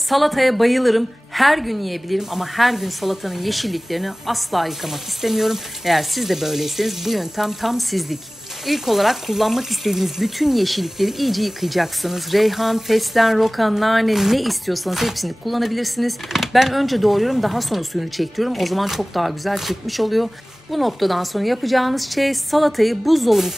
Salataya bayılırım. Her gün yiyebilirim ama her gün salatanın yeşilliklerini asla yıkamak istemiyorum. Eğer siz de böyleyseniz bu yöntem tam sizlik. İlk olarak kullanmak istediğiniz bütün yeşillikleri iyice yıkayacaksınız. Reyhan, fesleğen, roka, nane ne istiyorsanız hepsini kullanabilirsiniz. Ben önce doğruyorum daha sonra suyunu çektiriyorum. O zaman çok daha güzel çekmiş oluyor. Bu noktadan sonra yapacağınız şey salatayı buzdolabı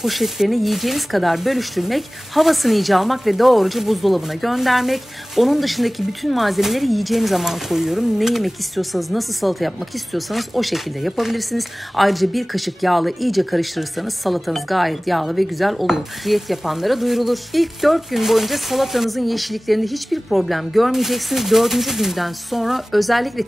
poşetlerine yiyeceğiniz kadar bölüştürmek, havasını iyice almak ve doğruca buzdolabına göndermek. Onun dışındaki bütün malzemeleri yiyeceğim zaman koyuyorum. Ne yemek istiyorsanız, nasıl salata yapmak istiyorsanız o şekilde yapabilirsiniz. Ayrıca bir kaşık yağla iyice karıştırırsanız salatanız gayet yağlı ve güzel oluyor. Diyet yapanlara duyurulur. İlk 4 gün boyunca salatanızın yeşilliklerinde hiçbir problem görmeyeceksiniz. 4. günden sonra özellikle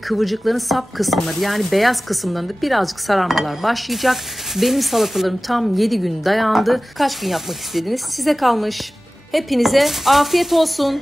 kıvırcıkların sap kısımları yani beyaz kısımlarında birazcık sararmalar başlayacak. Benim salatalarım tam 7 gün dayandı. Kaç gün yapmak istediğiniz size kalmış. Hepinize afiyet olsun.